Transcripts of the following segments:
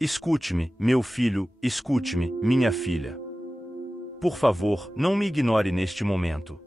Escute-me, meu filho, escute-me, minha filha. Por favor, não me ignore neste momento.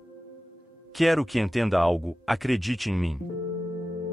Quero que entenda algo, acredite em mim.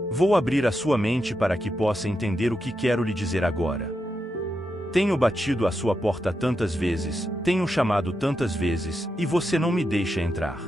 Vou abrir a sua mente para que possa entender o que quero lhe dizer agora. Tenho batido a sua porta tantas vezes, tenho chamado tantas vezes, e você não me deixa entrar.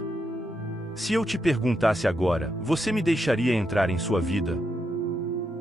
Se eu te perguntasse agora, você me deixaria entrar em sua vida?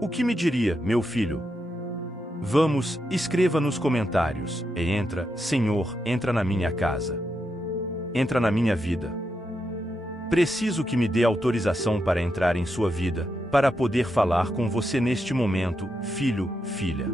O que me diria, meu filho? Vamos, escreva nos comentários, e entra, Senhor, entra na minha casa. Entra na minha vida. Preciso que me dê autorização para entrar em sua vida, para poder falar com você neste momento, filho, filha.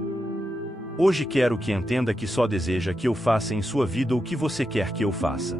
Hoje quero que entenda que só deseja que eu faça em sua vida o que você quer que eu faça.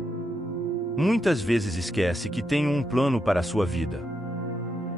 Muitas vezes esquece que tenho um plano para sua vida.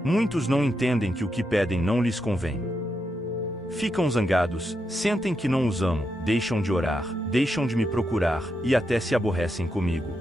Muitos não entendem que o que pedem não lhes convém. Ficam zangados, sentem que não os amo, deixam de orar, deixam de me procurar e até se aborrecem comigo.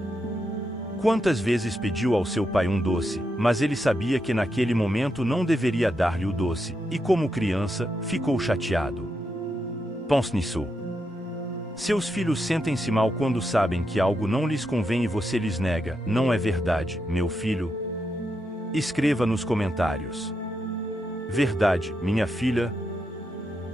Quantas vezes pediu ao seu pai um doce, mas ele sabia que naquele momento não deveria dar-lhe o doce, e como criança, ficou chateado. Pense nisso. Seus filhos sentem-se mal quando sabem que algo não lhes convém e você lhes nega, não é verdade, meu filho? Escreva nos comentários. Verdade, minha filha?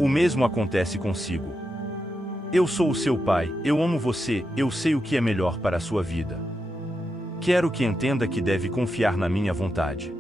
O mesmo acontece consigo. Eu sou o seu pai, eu amo você, eu sei o que é melhor para a sua vida. Quero que entenda que deve confiar na minha vontade.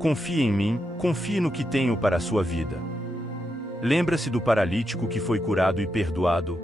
Confie em mim, confie no que tenho para a sua vida. Lembra-se do paralítico que foi curado e perdoado?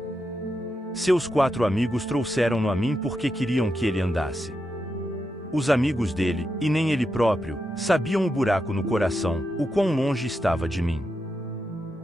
Seus quatro amigos trouxeram-no a mim porque queriam que ele andasse. Os amigos dele, e nem ele próprio, sabiam o buraco no coração, o quão longe estava de mim.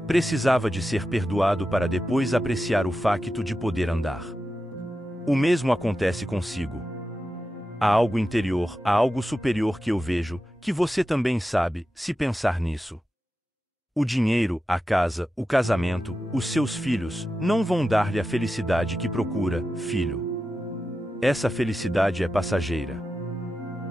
Precisava de ser perdoado para depois apreciar o facto de poder andar. O mesmo acontece consigo. Há algo interior, há algo superior que eu vejo, que você também sabe, se pensar nisso. O dinheiro, a casa, o casamento, os seus filhos, não vão dar-lhe a felicidade que procura, filho. Essa felicidade é passageira.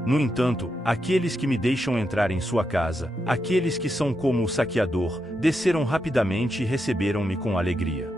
No entanto, aqueles que me deixam entrar em sua casa, aqueles que são como o saqueador, desceram rapidamente e receberam-me com alegria.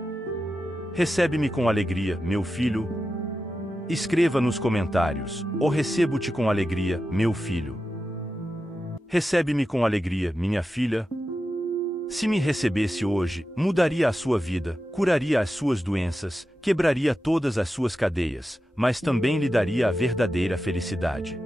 Recebe-me com alegria, meu filho, Escreva nos comentários, ou recebo-te com alegria, meu filho. Recebe-me com alegria, minha filha. Se me recebesse hoje, mudaria a sua vida, curaria as suas doenças, quebraria todas as suas cadeias, mas também lhe daria a verdadeira felicidade.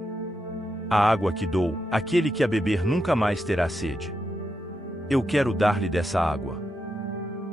A água que dou, aquele que a beber nunca mais terá sede. Eu quero dar-lhe dessa água.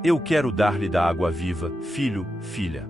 Eu quero dar-lhe da água viva, filho, filha.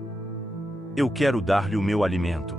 Eu quero dar-lhe o meu alimento.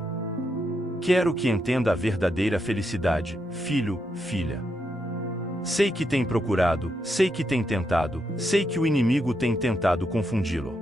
Quero que entenda a verdadeira felicidade, filho, filha. Sei que tem procurado, sei que tem tentado, sei que o inimigo tem tentado confundi-lo.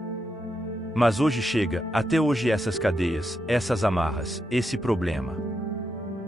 Mas hoje chega, até hoje essas cadeias, essas amarras, esse problema.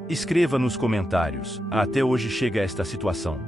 Escreva nos comentários, até hoje chega esta situação.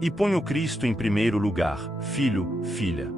E ponha o Cristo em primeiro lugar, filho, filha.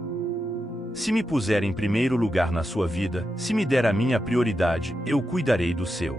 Se me puser em primeiro lugar na sua vida, se me der a minha prioridade, eu cuidarei do seu.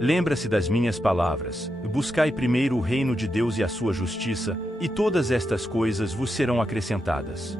Lembra-se das minhas palavras: buscai primeiro o reino de Deus e a sua justiça, e todas estas coisas vos serão acrescentadas.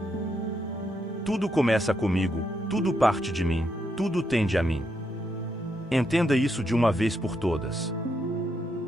Tudo começa comigo, tudo parte de mim, tudo tende a mim. Entenda isso de uma vez por todas.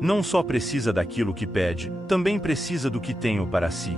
Não só precisa daquilo que pede, também precisa do que tenho para si.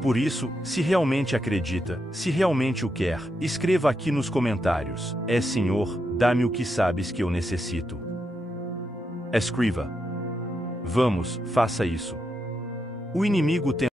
Por isso, se realmente acredita, se realmente o quer, escreva aqui nos comentários: É Senhor, dá-me o que sabes que eu necessito. Escreva. Vamos, faça isso. O inimigo tem